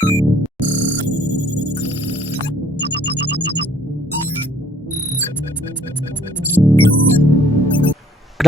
กร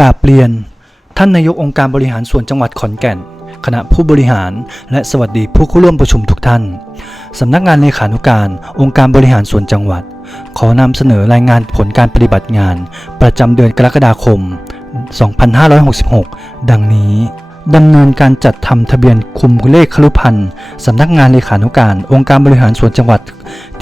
าบเรียน ท่านนายกองค์การบริหารส่วนจังหวัดขอนแก่น คณะผู้บริหารและสวัสดีผู้เข้าร่วมประชุมทุกท่าน สำนักงานเลขานุการ องค์การบริหารส่วนจังหวัด ขอนำเสนอรายงานผลการปฏิบัติงาน ประจำเดือนกรกฎาคม 2566 ดังนี้ ดำเนินการจัดทำทะเบียนคุมเลขคลุพันธ์สำนักงานเลขานุการ องค์การบริหารส่วนจังหวัด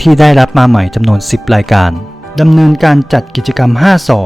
ที่ได้รับมาใหม่จำนวน 10 รายการดำเนินการจัดกิจกรรม 5สอ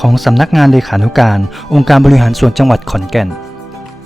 ของสำนักงานเลขานุการ องค์การบริหารส่วนจังหวัดขอนแก่น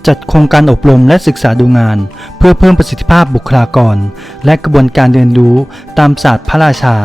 จัดโครงการอบรมและศึกษาดูงาน เพื่อเพิ่มประสิทธิภาพบุคลากร และกระบวนการเรียนรู้ตามศาสตร์พระราชา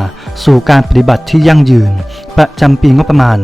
สู่การปฏิบัติที่ยั่งยืน ประจำปีงบประมาณ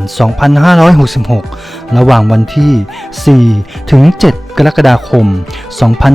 2566 ระหว่างวันที่ 4 ถึง 7 กรกฎาคม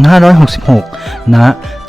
2566 ณ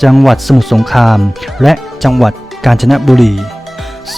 จังหวัดสมุทรสงคราม และจังหวัดกาญจนบุรี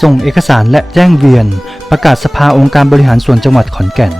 ส่งเอกสารและแจ้งเวียน ประกาศสภาองค์การบริหารส่วนจังหวัดขอนแก่น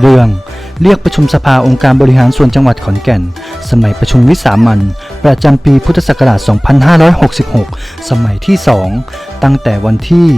เรื่อง เรียกประชุมสภาองค์การบริหารส่วนจังหวัดขอนแก่น สมัยประชุมวิสามันประจำปีพุทธศักราช 2566 สมัยที่ 2 ตั้งแต่วันที่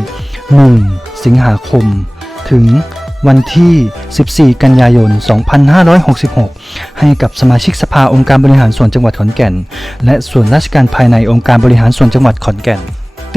1 สิงหาคม ถึงวันที่ 14 กันยายน 2566 ให้กับสมาชิกสภาองค์การบริหารส่วนจังหวัดขอนแก่น และส่วนราชการภายในองค์การบริหารส่วนจังหวัดขอนแก่น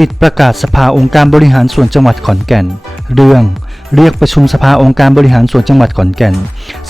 ติดประกาศสภาองค์การบริหารส่วนจังหวัดขอนแก่น เรื่อง เรียกประชุมสภาองค์การบริหารส่วนจังหวัดขอนแก่น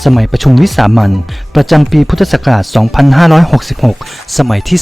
สมัยประชุมวิสามันประจำปีพุทธศักราช 2566 สมัยที่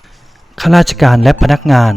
2 ข้าราชการและพนักงาน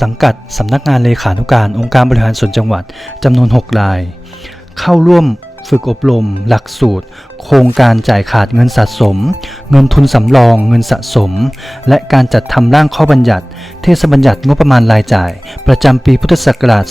สังกัดสำนักงานเลขานุการองค์การบริหารส่วนจังหวัดจำนวน 6 ราย เข้าร่วม ฝึกอบรม หลักสูตร โครงการจ่ายขาดเงินสะสม เงินทุนสำรองเงินสะสม และการจัดทำร่างข้อบัญญัติ เทศบัญญัติงบประมาณรายจ่าย ประจำปีพุทธศักราช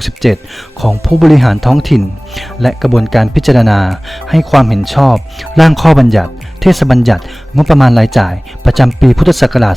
2567 ของผู้บริหารท้องถิ่น และกระบวนการพิจารณาให้ความเห็นชอบ ร่างข้อบัญญัติ เทศบัญญัติงบประมาณรายจ่าย ประจำปีพุทธศักราช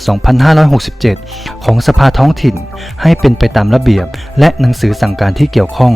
2567 ของสภาท้องถิ่น ให้เป็นไปตามระเบียบ และหนังสือสั่งการที่เกี่ยวข้อง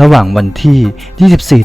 ระหว่างวันที่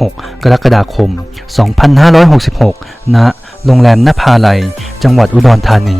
24-26 กรกฎาคม 2566 ณ โรงแรมนภาลัย จังหวัดอุดรธานี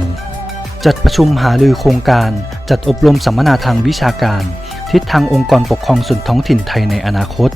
จัดประชุมหารือโครงการ จัดอบรมสัมมนาทางวิชาการทิศทางองค์กรปกครองส่วนท้องถิ่นไทยในอนาคต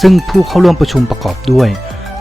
ซึ่งผู้เข้าร่วมประชุมประกอบด้วย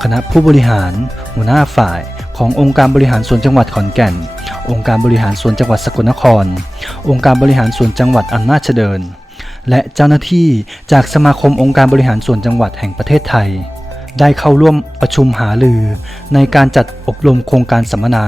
คณะผู้บริหาร หัวหน้าฝ่ายขององค์การบริหารส่วนจังหวัดขอนแก่น องค์การบริหารส่วนจังหวัดสกลนคร องค์การบริหารส่วนจังหวัดอำนาจเจริญ และเจ้าหน้าที่จากสมาคมองค์การบริหารส่วนจังหวัดแห่งประเทศไทย ได้เข้าร่วมประชุมหารือ ในการจัดอบรมโครงการสัมมนา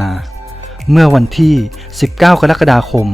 เมื่อวันที่ 19 กรกฎาคม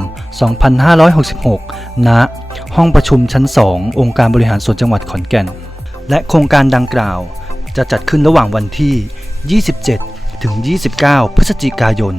2566 ณ ห้องประชุมชั้น 2 องค์การบริหารส่วนจังหวัดขอนแก่น และโครงการดังกล่าว จะจัดขึ้นระหว่างวันที่ 27 ถึง 29 พฤศจิกายน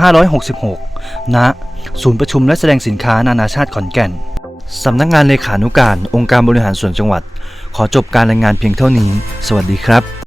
2566 ณ ศูนย์ประชุมและแสดงสินค้านานาชาติขอนแก่น สำนักงานเลขานุการ องค์การบริหารส่วนจังหวัด ขอจบการรายงานเพียงเท่านี้ สวัสดีครับ